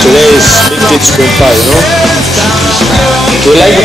Today Big Dick Screen Pie, you know? Do you like it?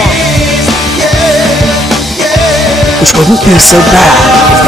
Which wouldn't be so bad